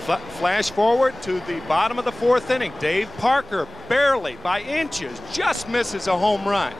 flash forward to the bottom of the fourth inning. Dave Parker barely by inches just misses a home run.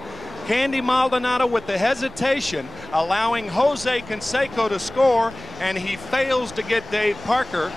Candy Maldonado with the hesitation, allowing Jose Canseco to score, and he fails to get Dave Parker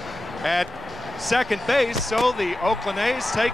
at second base. So the Oakland A's take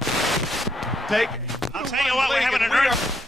take. I'll tell you what, we're having an.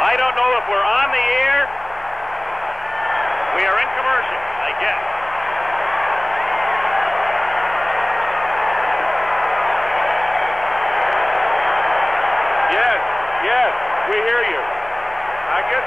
I don't know if we're on the air. We are in commercial, I guess. Yes, yes, we hear you. I guess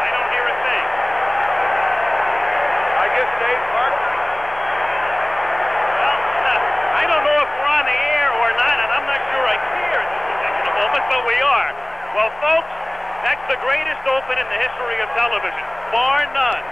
I don't hear a thing. I guess Dave Parker. Well, I don't know if we're on the air or not, and I'm not sure I care at this particular moment, but we are. Well, folks, that's the greatest open in the history of television, bar none.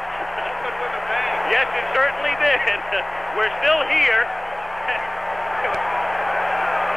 yes, it certainly did. We're still here.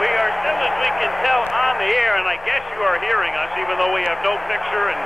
we are still, as we can tell, on the air, and I guess you are hearing us, even though we have no picture and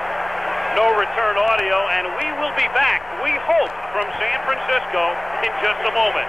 no return audio. And we will be back, we hope, from San Francisco in just a moment.